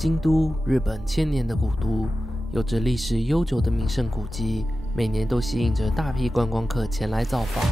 京都，日本千年的古都，有着历史悠久的名胜古迹，每年都吸引着大批观光客前来造访。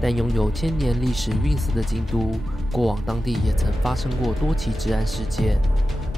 但拥有千年历史韵思的京都，过往当地也曾发生过多起治安事件。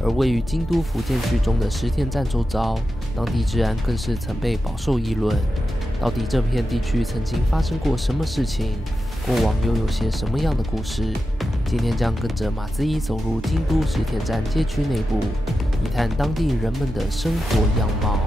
而位于京都福建区中的石田站周遭，当地治安更是曾被饱受议论。到底这片地区曾经发生过什么事情？过往又有些什么样的故事？今天将跟着马子一走入京都石田站街区内部，一探当地人们的生活样貌。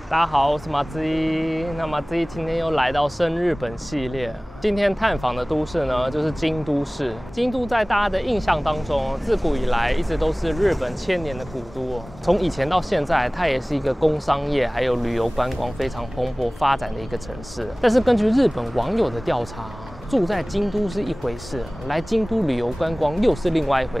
大家好，我是马子一。那马子一今天又来到生日本系列，今天探访的都市呢，就是京都市。京都在大家的印象当中，自古以来一直都是日本千年的古都。从以前到现在，它也是一个工商业还有旅游观光非常蓬勃发展的一个城市。但是根据日本网友的调查，住在京都是一回事，来京都旅游观光又是另外一回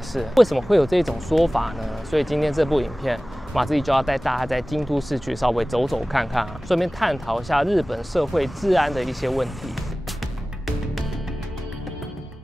事。为什么会有这种说法呢？所以今天这部影片。马自己就要带大家在京都市区稍微走走看看啊，顺便探讨一下日本社会治安的一些问题。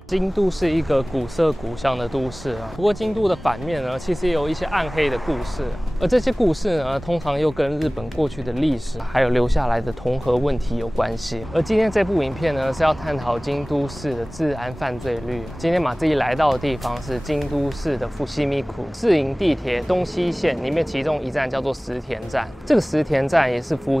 京都是一个古色古香的都市啊，不过京都的反面呢，其实也有一些暗黑的故事，而这些故事呢，通常又跟日本过去的历史还有留下来的同和问题有关系。而今天这部影片呢，是要探讨京都市的治安犯罪率。今天马自己来到的地方是京都市的富西米库市营地铁东西线里面，其中一站叫做石田站。这个石田站也是福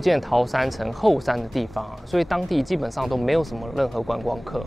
建桃山城后山的地方啊，所以当地基本上都没有什么任何观光客。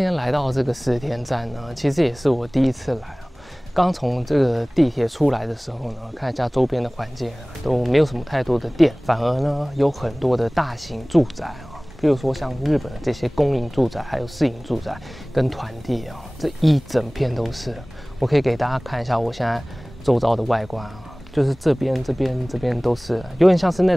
今天来到这个石田站呢，其实也是我第一次来啊。刚从这个地铁出来的时候呢，看一下周边的环境啊，都没有什么太多的店，反而呢有很多的大型住宅啊，比如说像日本的这些公营住宅，还有私营住宅跟团地啊，这一整片都是。我可以给大家看一下我现在周遭的外观啊。就是这边、这边、这边都是，有点像是那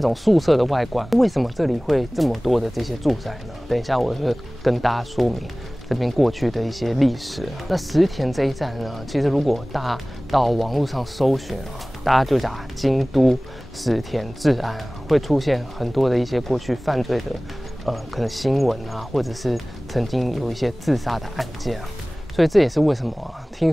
种宿舍的外观。为什么这里会这么多的这些住宅呢？等一下我会跟大家说明这边过去的一些历史。那石田这一站呢，其实如果大家到网络上搜寻啊，大家就讲京都石田治安啊，会出现很多的一些过去犯罪的，呃，可能新闻啊，或者是曾经有一些自杀的案件啊。所以这也是为什么啊，听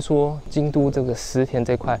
说京都这个石田这块。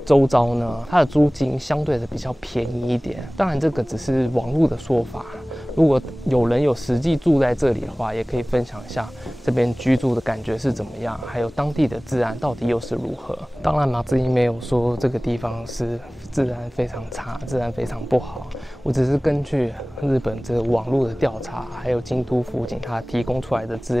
周遭呢，它的租金相对的比较便宜一点。当然，这个只是网络的说法。如果有人有实际住在这里的话，也可以分享一下这边居住的感觉是怎么样，还有当地的治安到底又是如何。当然，马志英没有说这个地方是治安非常差，治安非常不好。我只是根据日本这个网络的调查，还有京都府警他提供出来的资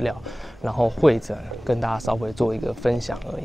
料。然后会诊跟大家稍微做一个分享而已。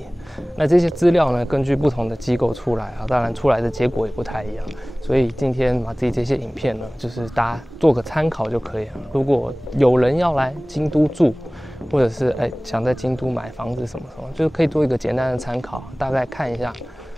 那这些资料呢，根据不同的机构出来啊，当然出来的结果也不太一样。所以今天把自己这些影片呢，就是大家做个参考就可以了。如果有人要来京都住，或者是哎想在京都买房子什么什么，就是可以做一个简单的参考，大概看一下。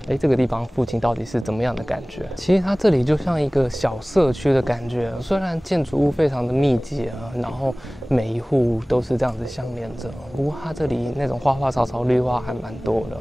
哎，这个地方附近到底是怎么样的感觉？其实它这里就像一个小社区的感觉，虽然建筑物非常的密集啊，然后每一户都是这样子相连着，不过它这里那种花花草草、绿化还蛮多的。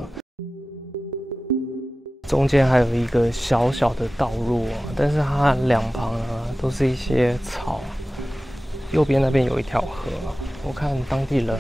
中间还有一个小小的道路啊，但是它两旁呢都是一些草，右边那边有一条河，我看当地人。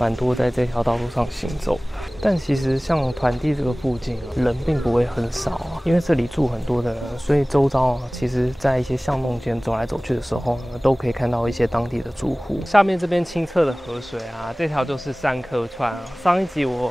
蛮多在这条道路上行走，但其实像团地这个附近人并不会很少啊，因为这里住很多的人，所以周遭啊其实在一些巷弄间走来走去的时候呢，都可以看到一些当地的住户。下面这边清澈的河水啊，这条就是三颗川啊。上一集我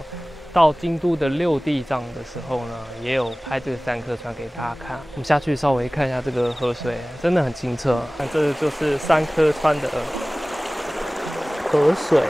到京都的六地藏的时候呢，也有拍这个三颗川给大家看。我们下去稍微看一下这个河水，真的很清澈。那这就是三颗川的河水。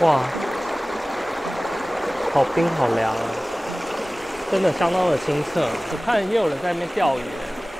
哇，好冰好凉啊，真的相当的清澈。我看也有人在那边钓鱼，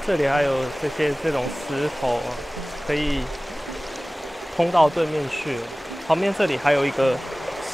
这里还有这些这种石头，可以通到对面去。旁边这里还有一个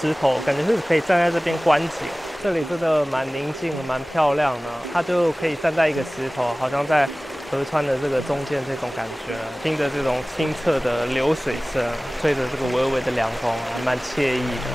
石头，感觉是可以站在这边观景。这里真的蛮宁静、蛮漂亮的，它就可以站在一个石头，好像在。河川的这个中间，这种感觉，听着这种清澈的流水声，吹着这个微微的凉风，还蛮惬意的。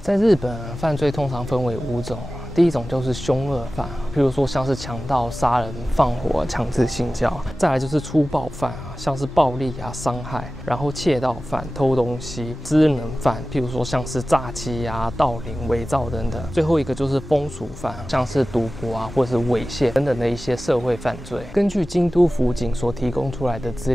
在日本，犯罪通常分为五种。第一种就是凶恶犯，譬如说像是强盗、杀人、放火、强制性交；再来就是粗暴犯啊，像是暴力啊、伤害；然后窃盗犯、偷东西；知能犯，譬如说像是诈欺啊、盗领、伪造等等；最后一个就是风俗犯，像是赌博啊，或者是猥亵等等的一些社会犯罪。根据京都府警所提供出来的资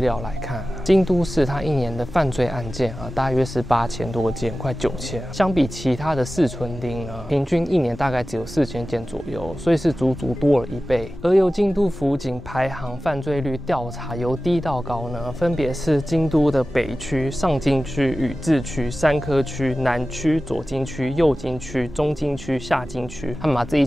料来看，京都市它一年的犯罪案件啊，大约是八千多件，快九千。相比其他的四村町呢，平均一年大概只有。四千件左右，所以是足足多了一倍。而由京都府警排行犯罪率调查，由低到高呢，分别是京都的北区、上京区、宇治区、三科区、南区、左京区、右京区、中京区、下京区。他们把这一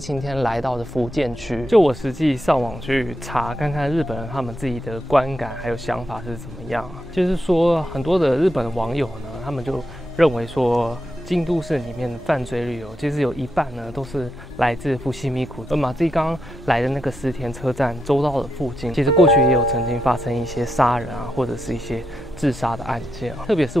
今天来到的福建区，就我实际上网去查，看看日本人他们自己的观感还有想法是怎么样啊？就是说，很多的日本网友呢，他们就认为说。京都市里面的犯罪率哦，其实有一半呢都是来自伏西米库。而马自刚来的那个石田车站周遭的附近，其实过去也有曾经发生一些杀人啊，或者是一些自杀的案件啊。特别是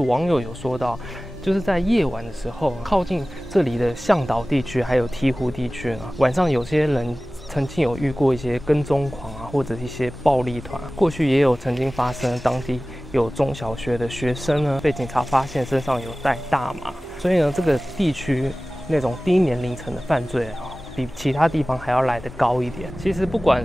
网友有说到，就是在夜晚的时候，靠近这里的向导地区还有醍醐地区啊，晚上有些人曾经有遇过一些跟踪狂啊，或者一些暴力团。过去也有曾经发生当地有中小学的学生呢，被警察发现身上有带大麻。所以呢，这个地区那种低年龄层的犯罪啊，比其他地方还要来得高一点。其实不管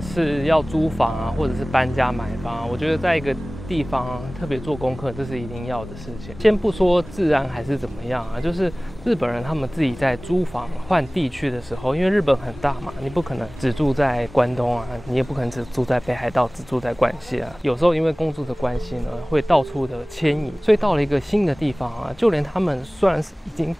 是要租房啊，或者是搬家买房啊，我觉得在一个地方特别做功课，这是一定要的事情。先不说治安还是怎么样啊，就是日本人他们自己在租房换地区的时候，因为日本很大嘛，你不可能只住在关东啊，你也不可能只住在北海道，只住在关西啊。有时候因为工作的关系呢，会到处的迁移，所以到了一个新的地方啊，就连他们虽然是已经。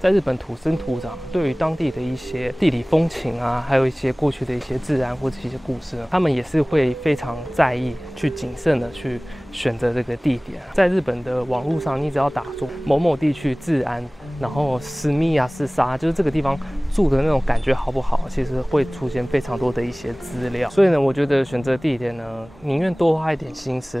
在日本土生土长，对于当地的一些地理风情啊，还有一些过去的一些自然或者一些故事，他们也是会非常在意，去谨慎的去选择这个地点。在日本的网络上，你只要打住某某地区治安，然后私密啊、私杀，就是这个地方住的那种感觉好不好，其实会出现非常多的一些资料。所以呢，我觉得选择地点呢，宁愿多花一点心思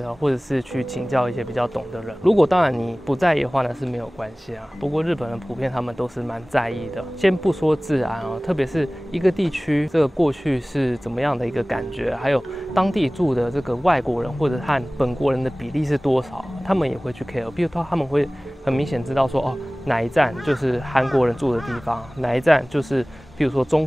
啊，或者是去请教一些比较懂的人。如果当然你不在意的话呢，是没有关系啊。不过日本人普遍他们。都是蛮在意的。先不说治安哦，特别是一个地区这个过去是怎么样的一个感觉，还有当地住的这个外国人或者和本国人的比例是多少，他们也会去 care。比如说他们会很明显知道说，哦，哪一站就是韩国人住的地方，哪一站就是比如说中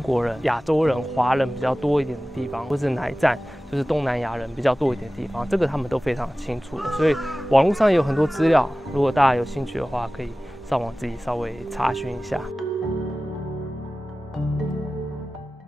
国人、亚洲人、华人比较多一点的地方，或是哪一站就是东南亚人比较多一点的地方，这个他们都非常清楚。所以网络上也有很多资料，如果大家有兴趣的话，可以。上网自己稍微查询一下。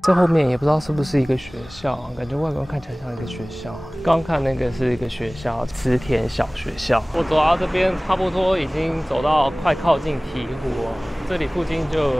这后面也不知道是不是一个学校，感觉外观看起来像一个学校。刚看那个是一个学校，池田小学校。我走到这边，差不多已经走到快靠近醍醐，这里附近就有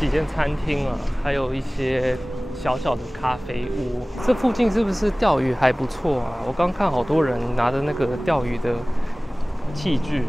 几间餐厅了，还有一些小小的咖啡屋。这附近是不是钓鱼还不错啊？我刚看好多人拿着那个钓鱼的器具。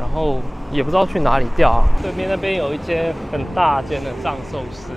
然后也不知道去哪里钓啊。对面那边有一间很大间的藏寿司，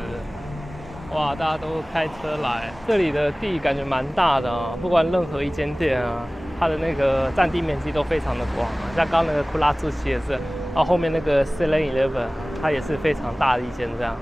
哇，大家都开车来。这里的地感觉蛮大的啊，不管任何一间店啊，它的那个占地面积都非常的广啊。像刚那个库拉兹奇也是，然后后面那个 Seven Eleven，它也是非常大的一间这样。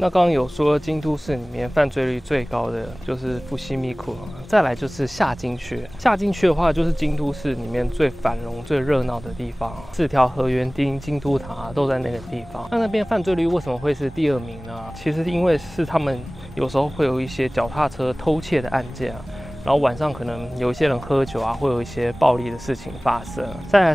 那刚刚有说京都市里面犯罪率最高的就是伏西密库，再来就是下京区。下京区的话，就是京都市里面最繁荣、最热闹的地方，四条河园町、京都塔都在那个地方。那那边犯罪率为什么会是第二名呢？其实因为是他们有时候会有一些脚踏车偷窃的案件啊。然后晚上可能有一些人喝酒啊，会有一些暴力的事情发生。再来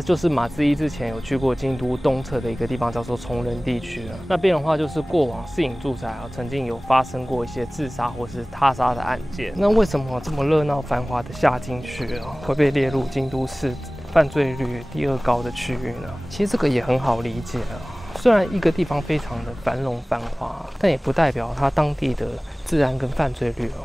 就是马自一之前有去过京都东侧的一个地方，叫做崇仁地区那边的话就是过往市影住宅啊，曾经有发生过一些自杀或是他杀的案件。那为什么这么热闹繁华的下京区啊，会被列入京都市犯罪率第二高的区域呢？其实这个也很好理解啊。虽然一个地方非常的繁荣繁华，但也不代表它当地的。治安跟犯罪率哦，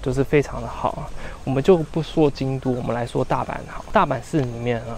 都是非常的好。我们就不说京都，我们来说大阪好。大阪市里面啊，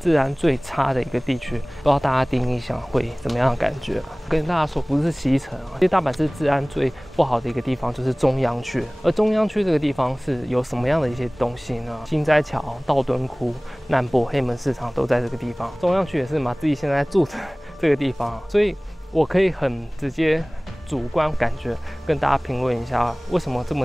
治安最差的一个地区，不知道大家第一印象会怎么样的感觉？跟大家说，不是西城啊，其实大阪市治安最不好的一个地方就是中央区。而中央区这个地方是有什么样的一些东西呢？新斋桥、道顿窟、难波、黑门市场都在这个地方。中央区也是嘛，自己现在住的 这个地方，所以我可以很直接。主观感觉跟大家评论一下，为什么这么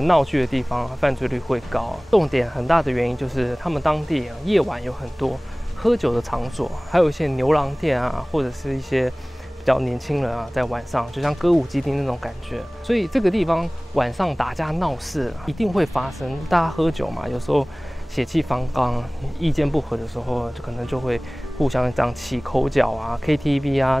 闹剧的地方犯罪率会高？重点很大的原因就是他们当地啊夜晚有很多喝酒的场所，还有一些牛郎店啊，或者是一些比较年轻人啊，在晚上就像歌舞伎町那种感觉。所以这个地方晚上打架闹事一定会发生。大家喝酒嘛，有时候血气方刚、意见不合的时候，就可能就会互相这样起口角啊、KTV 啊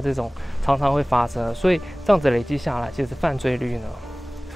这种。常常会发生，所以这样子累积下来，其实犯罪率呢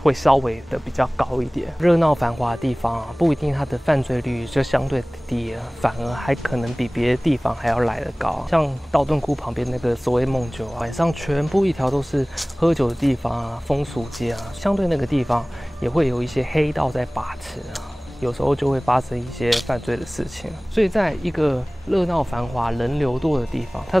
会稍微的比较高一点。热闹繁华的地方啊，不一定它的犯罪率就相对低，反而还可能比别的地方还要来得高。像道顿窟旁边那个所谓梦酒啊，晚上全部一条都是喝酒的地方啊，风俗街啊，相对那个地方也会有一些黑道在把持啊。有时候就会发生一些犯罪的事情，所以在一个热闹繁华、人流多的地方，它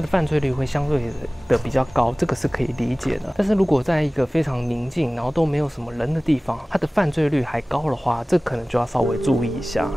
的犯罪率会相对的比较高，这个是可以理解的。但是如果在一个非常宁静，然后都没有什么人的地方，它的犯罪率还高的话，这可能就要稍微注意一下。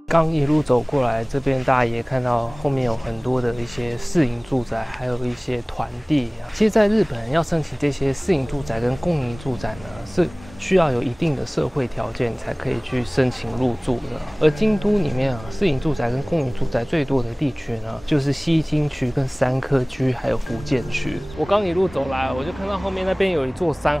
刚一路走过来，这边大家也看到后面有很多的一些私营住宅，还有一些团地。其实，在日本要申请这些私营住宅跟公营住宅呢，是需要有一定的社会条件才可以去申请入住的。而京都里面啊，私营住宅跟公营住宅最多的地区呢，就是西京区、跟三科区，还有福建区。我刚一路走来，我就看到后面那边有一座山，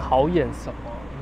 好眼熟。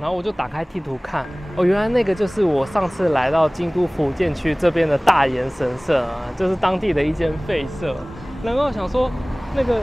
然后我就打开地图看，哦，原来那个就是我上次来到京都福建区这边的大岩神社啊，就是当地的一间废社。然后想说，那个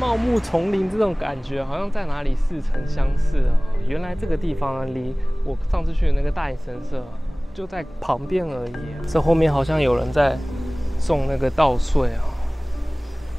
茂木丛林这种感觉，好像在哪里似曾相识啊？原来这个地方离我上次去的那个大岩神社就在旁边而已。这后面好像有人在送那个稻穗啊。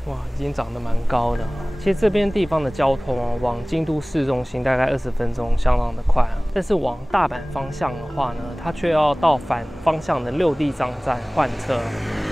哇，已经长得蛮高的。其实这边地方的交通啊，往京都市中心大概二十分钟，相当的快。但是往大阪方向的话呢，它却要到反方向的六地藏站换车，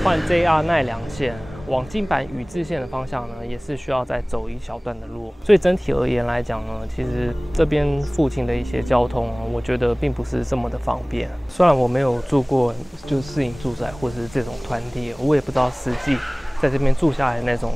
换 JR 奈良线。往金板宇治线的方向呢，也是需要再走一小段的路。所以整体而言来讲呢，其实这边附近的一些交通啊，我觉得并不是这么的方便。虽然我没有住过就私营住宅或者是这种团体，我也不知道实际。在这边住下来那种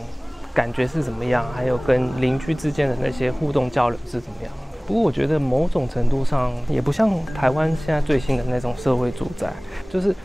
感觉是怎么样？还有跟邻居之间的那些互动交流是怎么样？不过我觉得某种程度上也不像台湾现在最新的那种社会住宅，就是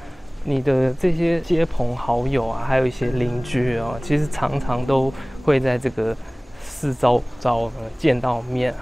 你的这些街朋好友啊，还有一些邻居啊，其实常常都会在这个四周遭见到面。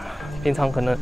平常可能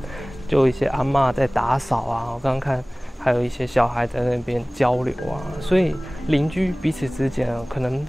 就一些阿妈在打扫啊，我刚刚看还有一些小孩在那边交流啊，所以邻居彼此之间可能。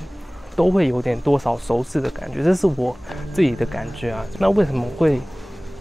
都会有点多少熟识的感觉，这是我自己的感觉啊。那为什么会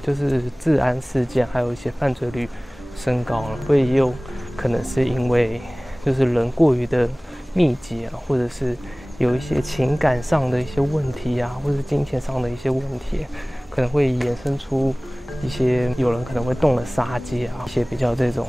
就是治安事件还有一些犯罪率升高呢？会也有可能是因为就是人过于的密集啊，或者是有一些情感上的一些问题啊，或者是金钱上的一些问题，可能会衍生出一些有人可能会动了杀机啊，一些比较这种。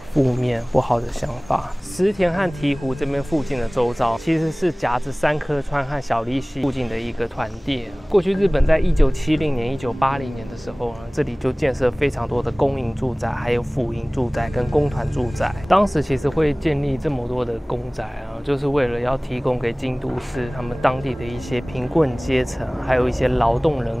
负面不好的想法。石田和醍醐这边附近的周遭，其实是夹着三颗川和小利溪附近的一个团地。过去日本在一九七零年、一九八零年的时候呢，这里就建设非常多的公营住宅，还有府营住宅跟公团住宅。当时其实会建立这么多的公宅啊，就是为了要提供给京都市他们当地的一些贫困阶层，还有一些劳动人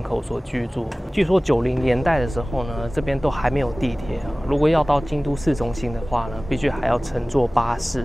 口所居住。据说九零年代的时候呢，这边都还没有地铁啊，如果要到京都市中心的。话呢，必须还要乘坐巴士。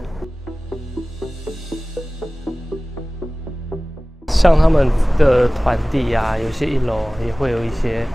像他们的团地啊，有些一楼也会有一些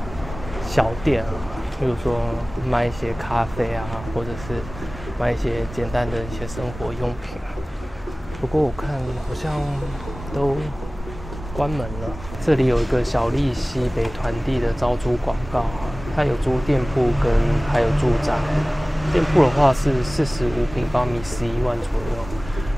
小店啊，比如说卖一些咖啡啊，或者是卖一些简单的一些生活用品。不过我看好像都关门了。这里有一个小利西北团地的招租广告啊，它有租店铺跟还有住宅。店铺的话是四十五平方米，十一万左右；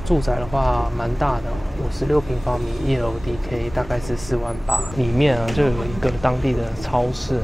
住宅的话蛮大的，五十六平方米，一楼 DK 大概是四万八。里面啊就有一个当地的超市，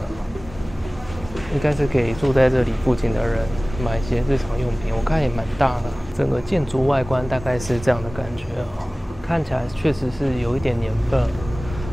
应该是给住在这里附近的人买一些日常用品。我看也蛮大的，整个建筑外观大概是这样的感觉啊，看起来确实是有一点年份。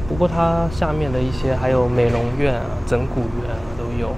不过它下面的一些还有美容院啊、整骨院啊都有。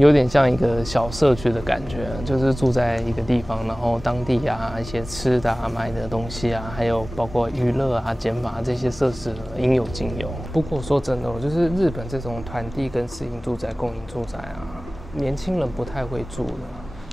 有点像一个小社区的感觉，就是住在一个地方，然后当地啊一些吃的、啊、买的东西啊，还有包括娱乐啊、减法这些设施应有尽有。不过说真的，我就是日本这种团地跟私营住宅、公营住宅啊，年轻人不太会住的，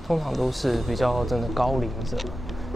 通常都是比较真的高龄者，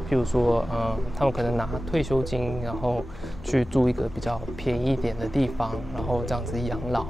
譬如说，嗯，他们可能拿退休金，然后去住一个比较便宜一点的地方，然后这样子养老。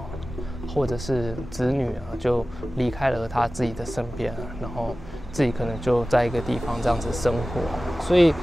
或者是子女啊，就离开了他自己的身边，然后自己可能就在一个地方这样子生活，所以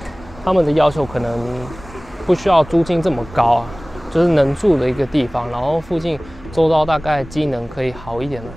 他们的要求可能不需要租金这么高啊，就是能住的一个地方，然后附近周遭大概机能可以好一点的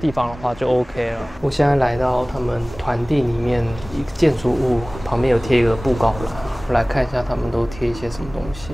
地方的话就 OK 了。我现在来到他们团地里面一个建筑物旁边有贴一个布告栏，我来看一下他们都贴一些什么东西。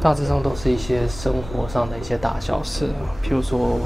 大致上都是一些生活上的一些大小事，譬如说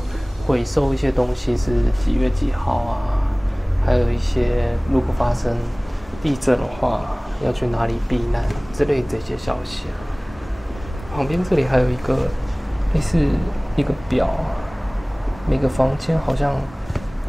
回收一些东西是几月几号啊，还有一些如果发生地震的话要去哪里避难之类这些消息。旁边这里还有一个类似一个表，每个房间好像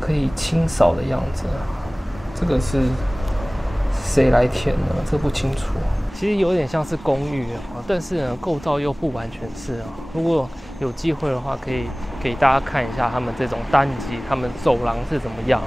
可以清扫的样子，这个是谁来填呢？这不清楚。其实有点像是公寓啊，但是呢，构造又不完全是啊。如果有机会的话，可以给大家看一下他们这种单级，他们走廊是怎么样。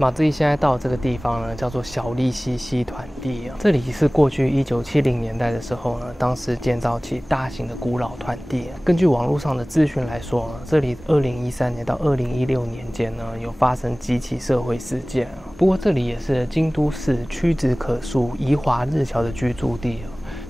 马自一现在到这个地方呢，叫做小利西西团地啊。这里是过去一九七零年代的时候呢，当时建造起大型的古老团地。根据网络上的资讯来说，这里二零一三年到二零一六年间呢，有发生几起社会事件不过这里也是京都市屈指可数宜华日侨的居住地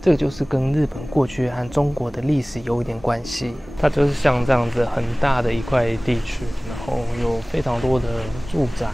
这个就是跟日本过去和中国的历史有一点关系。它就是像这样子很大的一块地区，然后有非常多的住宅。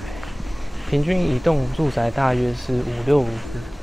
平均一栋住宅大约是五六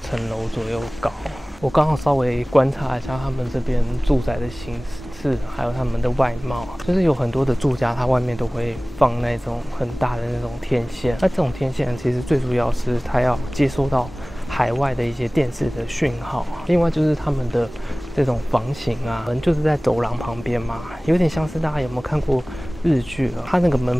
层楼左右高。我刚好稍微观察一下他们这边住宅的形式，还有他们的外貌，就是有很多的住家，它外面都会放那种很大的那种天线。那这种天线其实最主要是它要接收到海外的一些电视的讯号。另外就是他们的这种房型啊，门就是在走廊旁边嘛，有点像是大家有没有看过？日剧啊，它那个门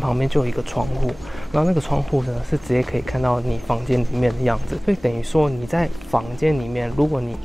旁边就有一个窗户，然后那个窗户呢是直接可以看到你房间里面的样子，所以等于说你在房间里面，如果你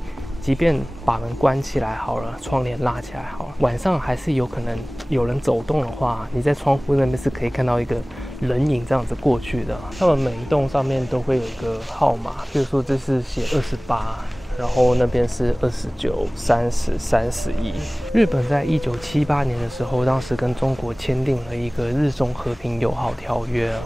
即便把门关起来好了，窗帘拉起来好了，晚上还是有可能有人走动的话，你在窗户那边是可以看到一个人影这样子过去的。他们每一栋上面都会有一个号码，比如说这是写二十八。然后那边是二十九、三十、三十一。日本在一九七八年的时候，当时跟中国签订了一个日中和平友好条约啊，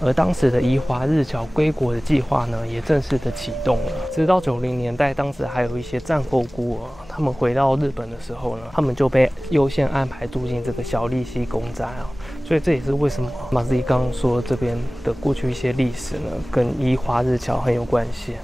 而当时的移华日侨归国的计划呢，也正式的启动了。直到九零年代，当时还有一些战后孤儿，他们回到日本的时候呢，他们就被优先安排住进这个小利息公宅啊。所以这也是为什么马自一刚刚说这边的过去一些历史呢，跟移华日侨很有关系。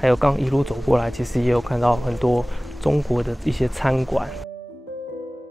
还有刚一路走过来，其实也有看到很多中国的一些餐馆。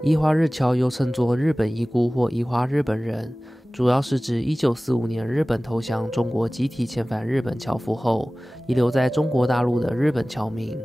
移华日侨又称作日本遗孤或移华日本人，主要是指1945年日本投降，中国集体遣返日本侨俘后遗留在中国大陆的日本侨民。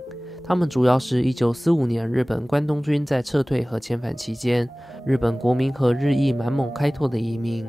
他们主要是一945年日本关东军在撤退和遣返期间，日本国民和日裔满蒙开拓的移民。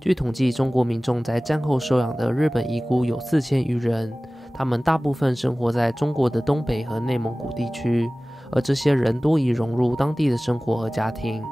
据统计，中国民众在战后收养的日本遗孤有四千余人。他们大部分生活在中国的东北和内蒙古地区，而这些人多已融入当地的生活和家庭。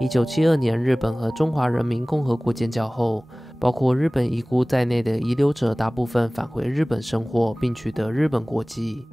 一九七二年，日本和中华人民共和国建交后，包括日本遗孤在内的遗留者大部分返回日本生活，并取得日本国籍。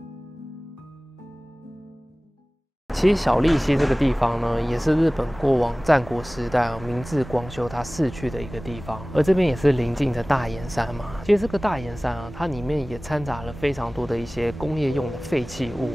其实小利溪这个地方呢，也是日本过往战国时代啊明治光秀他逝去的一个地方，而这边也是临近的大岩山嘛。其实这个大岩山啊，它里面也掺杂了非常多的一些工业用的废弃物，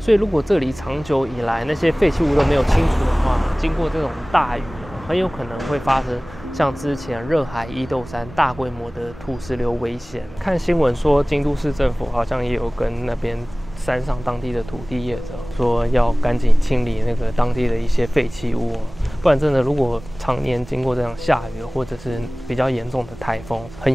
所以如果这里长久以来那些废弃物都没有清除的话，经过这种大雨，很有可能会发生像之前热海伊豆山大规模的土石流危险。看新闻说，京都市政府好像也有跟那边。山上当地的土地业者说要赶紧清理那个当地的一些废弃物，不然真的如果常年经过这样下雨或者是比较严重的台风，很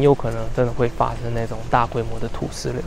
有可能真的会发生那种大规模的土石流，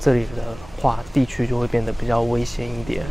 这里的话地区就会变得比较危险一点。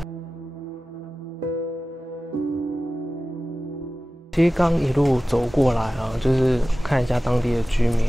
其实刚一路走过来啊，就是看一下当地的居民，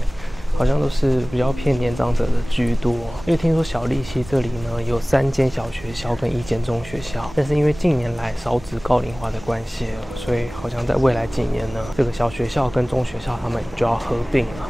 好像都是比较偏年长者的居多。因为听说小利溪这里呢有三间小学校跟一间中学校，但是因为近年来少子高龄化的关系，所以好像在未来几年呢，这个小学校跟中学校他们就要合并了。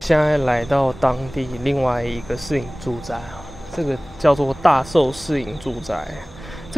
现在来到当地另外一个适应住宅啊，这个叫做大寿适应住宅。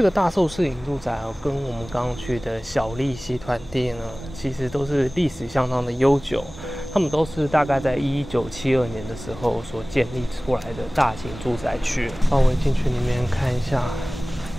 这个大寿适营住宅哦，跟我们刚刚去的小利溪团地呢，其实都是历史相当的悠久。他们都是大概在一九七二年的时候所建立出来的大型住宅区。稍微进去里面看一下，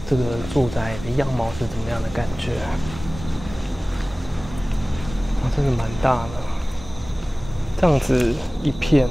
这个住宅的样貌是怎么样的感觉？哇，真的蛮大的，这样子一片，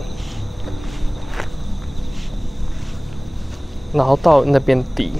然后到那边底。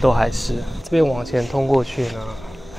都还是这边往前通过去呢，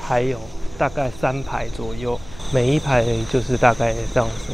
还有大概三排左右，每一排就是大概这样子，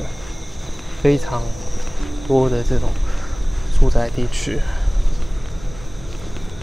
非常多的这种住宅地区。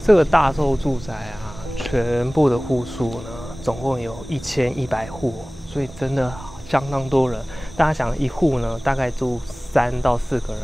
这个大寿住宅啊，全部的户数呢，总共有一千一百户，所以真的相当多人。大家想，一户呢大概住三到四个人，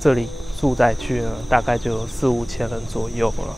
这里住宅区呢大概就有四五千人左右了。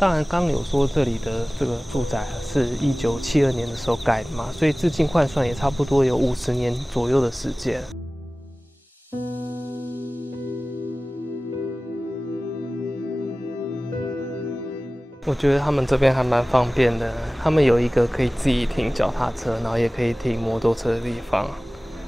当然，刚有说这里的这个住宅是一九七二年的时候盖的嘛，所以至今换算也差不多有五十年左右的时间。我觉得他们这边还蛮方便的，他们有一个可以自己停脚踏车，然后也可以停摩托车的地方。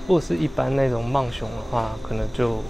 如果是一般那种梦熊的话，可能就。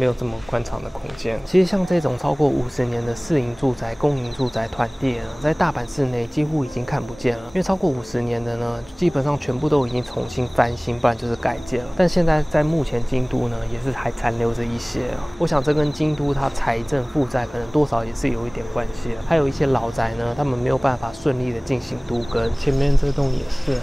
没有这么宽敞的空间。其实像这种超过五十年的私营住宅、公营住宅团地呢，在大阪市内几乎已经看不见了。因为超过五十年的呢，基本上全部都已经重新翻新，不然就是改建了。但现在在目前京都呢，也是还残留着一些。我想这跟京都它财政负债可能多少也是有一点关系。还有一些老宅呢，他们没有办法顺利的进行都更。前面这栋也是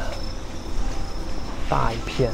大一片，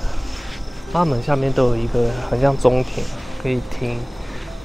他们下面都有一个很像中庭。可以停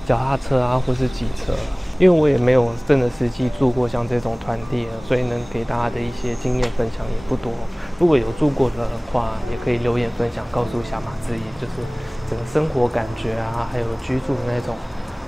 脚踏车啊，或是机车，因为我也没有真的实际住过像这种团地，所以能给大家的一些经验分享也不多。如果有住过的话，也可以留言分享，告诉一下马志毅，就是整个生活感觉啊，还有居住的那种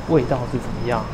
味道是怎么样。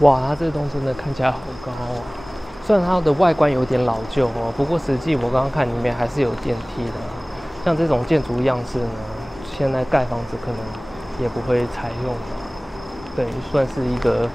哇，它这栋真的看起来好高啊！虽然它的外观有点老旧哦，不过实际我刚刚看里面还是有电梯的。像这种建筑样式呢，现在盖房子可能也不会采用了，等于算是一个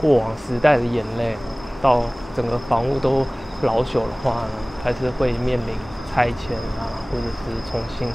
过往时代的眼泪。到整个房屋都老朽的话呢，还是会面临拆迁啊，或者是重新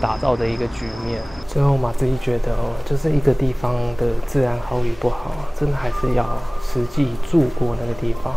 打造的一个局面。最后马自己觉得哦，就是一个地方的自然好与不好，真的还是要实际住过那个地方。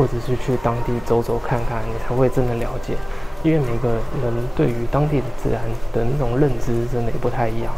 或者是去当地走走看看，你才会真的了解。因为每个人对于当地的自然的那种认知真的也不太一样。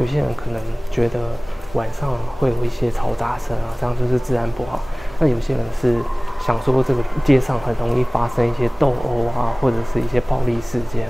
有些人可能觉得晚上会有一些嘈杂声啊，这样就是自然不好。那有些人是想说这个街上很容易发生一些斗殴啊，或者是一些暴力事件，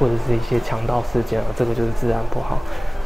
或者是一些强盗事件啊，这个就是自然不好。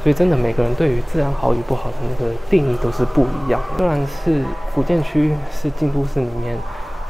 所以真的每个人对于自然好与不好的那个定义都是不一样的。虽然是福建区是京都市里面。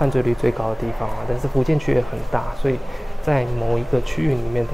犯罪率最高的地方啊，但是福建区也很大，所以在某一个区域里面的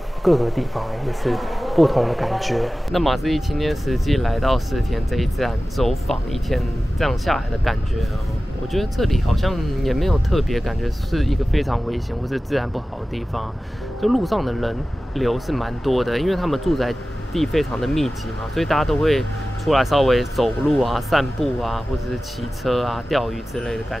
各个地方也是不同的感觉。那马自毅今天实际来到石田这一站走访一天，这样下来的感觉啊，我觉得这里好像也没有特别感觉是一个非常危险或是治安不好的地方，就路上的人流是蛮多的，因为他们住宅地非常的密集嘛，所以大家都会。出来稍微走路啊、散步啊，或者是骑车啊、钓鱼之类的感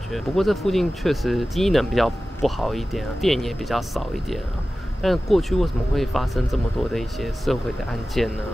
觉。不过这附近确实机能比较不好一点啊，电也比较少一点啊。但过去为什么会发生这么多的一些社会的案件呢？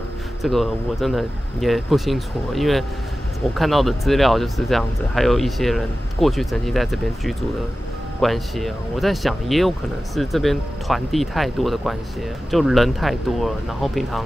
这个我真的也不清楚，因为我看到的资料就是这样子。还有一些人过去曾经在这边居住的关系啊，我在想，也有可能是这边团地太多的关系，就人太多了，然后平常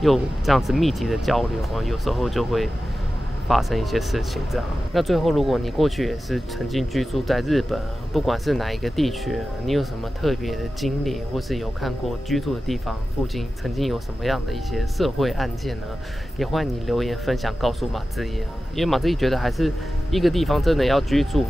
又这样子密集的交流啊，有时候就会发生一些事情。这样，那最后，如果你过去也是曾经居住在日本，不管是哪一个地区，你有什么特别的经历，或是有看过居住的地方附近曾经有什么样的一些社会案件呢？也欢迎你留言分享，告诉马志毅啊，因为马志毅觉得还是一个地方真的要居住。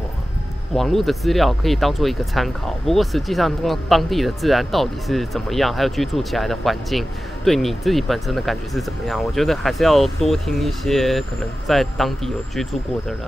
网络的资料可以当做一个参考，不过实际上当当地的自然到底是怎么样，还有居住起来的环境，对你自己本身的感觉是怎么样？我觉得还是要多听一些可能在当地有居住过的人，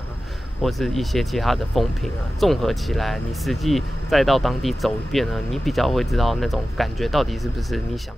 或是一些其他的风评啊，综合起来，你实际再到当地走一遍呢，你比较会知道那种感觉到底是不是你想。